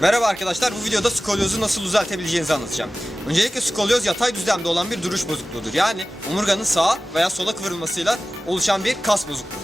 Merhaba arkadaşlar, bu videoda skolyozu nasıl düzeltebileceğinizi anlatacağım. Öncelikle skolyoz yatay düzlemde olan bir duruş bozukluğudur. Yani omurganın sağa veya sola kıvrılmasıyla oluşan bir kas bozukluğu.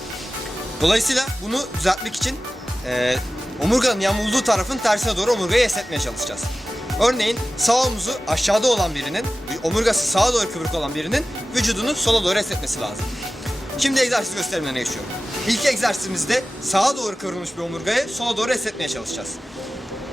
Dolayısıyla bunu düzeltmek için eee, omurganın yamulduğu tarafın tersine doğru omurgayı esnetmeye çalışacağız. Örneğin sağ omuzu aşağıda olan birinin, omurgası sağa doğru kıvrık olan birinin vücudunu sola doğru esnetmesi lazım. Şimdi egzersiz gösterimlerine geçiyorum. İlk egzersizimizde sağa doğru kıvrılmış bir omurgayı sola doğru esnetmeye çalışacağız.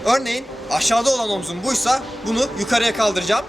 Örneğin aşağıda olan omzum buysa bunu yukarıya kaldıracağım.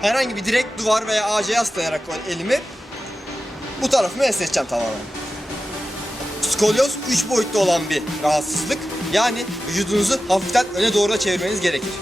Herhangi bir direk duvar veya ağaca yaslayarak elimi bu tarafımı esneteceğim tamamen. Skolyoz 3 boyutlu olan bir rahatsızlık. Yani vücudunuzu hafiften öne doğru da çevirmeniz gerekir.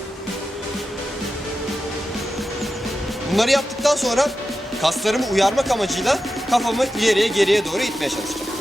Bunları yaptıktan sonra kaslarımı uyarmak amacıyla kafamı ileriye geriye doğru itmeye çalışacağım.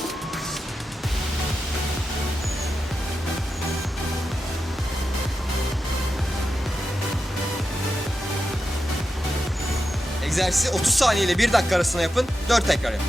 Egzersizi 30 saniye ile 1 dakika arasında yapın, 4 tekrar yapın.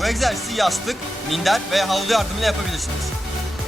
Bu egzersizi yastık, minder veya havlu yardımıyla yapabilirsiniz.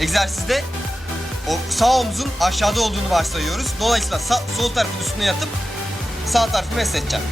Egzersizde o sağ omzun aşağıda olduğunu varsayıyoruz. Dolayısıyla sağ- sol tarafın üstüne yatıp sağ tarafımı esneteceğim.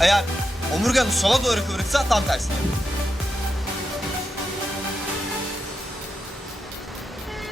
Eğer omurganın sola doğru kıvrıksa tam tersine yapın.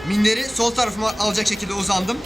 Minderi sol tarafıma alacak şekilde uzandım.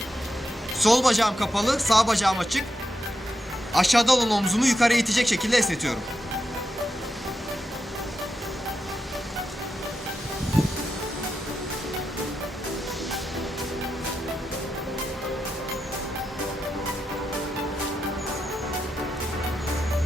Sol bacağım kapalı, sağ bacağım açık. Aşağıda olan omzumu yukarıya itecek şekilde esnetiyorum.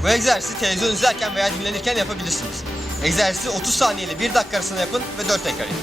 Bu egzersizi televizyon izlerken veya dinlenirken yapabilirsiniz. Egzersizi 30 saniye ile 1 dakika arasında yapın ve 4 tekrar yapın.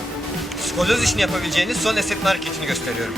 Skolyoz için yapabileceğiniz son esnetme hareketini gösteriyorum.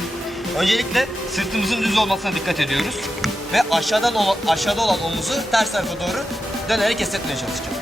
Öncelikle sırtımızın düz olmasına dikkat ediyoruz ve aşağıdan aşağıda olan omuzu ters tarafa doğru dönerek esnetmeye çalışacağım.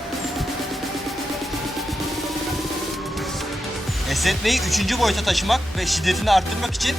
Esnetmeyi üçüncü boyuta taşımak ve şiddetini arttırmak için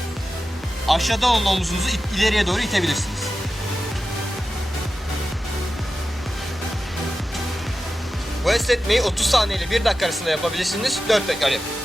aşağıda olan omuzunuzu ileriye doğru itebilirsiniz. Bu esnetmeyi 30 saniye ile 1 dakika arasında yapabilirsiniz. 4 tekrar yapın.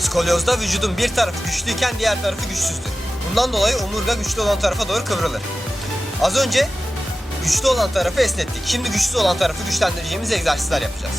Skolyozda vücudun bir tarafı güçlüyken diğer tarafı güçsüzdür. Bundan dolayı omurga güçlü olan tarafa doğru kıvrılır. Az önce güçlü olan tarafı esnettik. Şimdi güçsüz olan tarafı güçlendireceğimiz egzersizler yapacağız.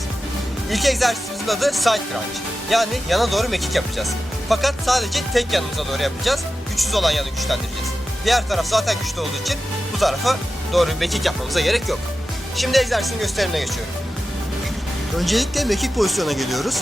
İlk egzersizimizin adı side crunch. Yani yana doğru mekik yapacağız. Fakat sadece tek yanımıza doğru yapacağız. Güçsüz olan yanı güçlendireceğiz. Diğer taraf zaten güçlü olduğu için bu tarafa doğru mekik yapmamıza gerek yok. Şimdi egzersizin gösterimine geçiyorum. Öncelikle mekik pozisyona geliyoruz.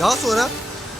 Daha sonra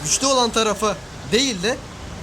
güçlü olan tarafa değil de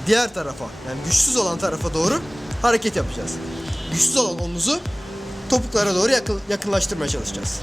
diğer tarafa yani güçsüz olan tarafa doğru hareket yapacağız. Güçsüz olan omuzu topuklara doğru yakın, yakınlaştırmaya çalışacağız.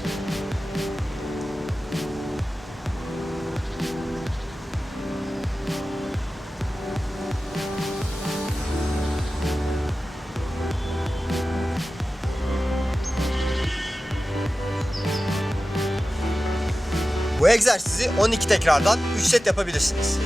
Bu egzersizi 12 tekrardan 3 set yapabilirsiniz.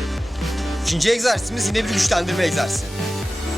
İkinci egzersizimiz yine bir güçlendirme egzersizi.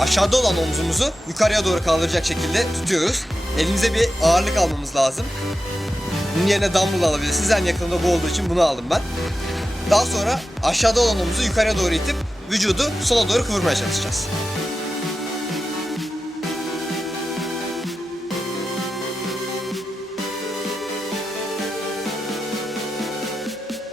Aşağıda olan omzumuzu yukarıya doğru kaldıracak şekilde tutuyoruz. Elimize bir ağırlık almamız lazım. Bunun yerine dumbbell alabilirsiniz. En yakında bu olduğu için bunu aldım ben. Daha sonra aşağıda olan omuzu yukarıya doğru itip vücudu sola doğru kıvırmaya çalışacağız.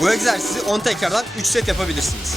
Bu egzersizi 10 tekrardan 3 set yapabilirsiniz.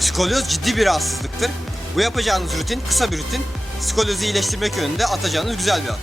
Skolyoz ciddi bir rahatsızlıktır. Bu yapacağınız rutin kısa bir rutin. Skolyozu iyileştirmek yönünde atacağınız güzel bir adım.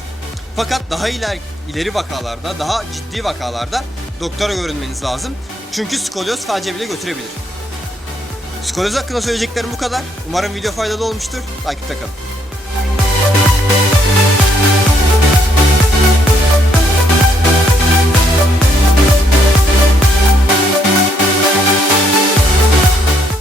Fakat daha iler, ileri vakalarda, daha ciddi vakalarda doktora görünmeniz lazım. Çünkü skolyoz felce bile götürebilir. Skolyoz hakkında söyleyeceklerim bu kadar. Umarım video faydalı olmuştur. Takipte kalın.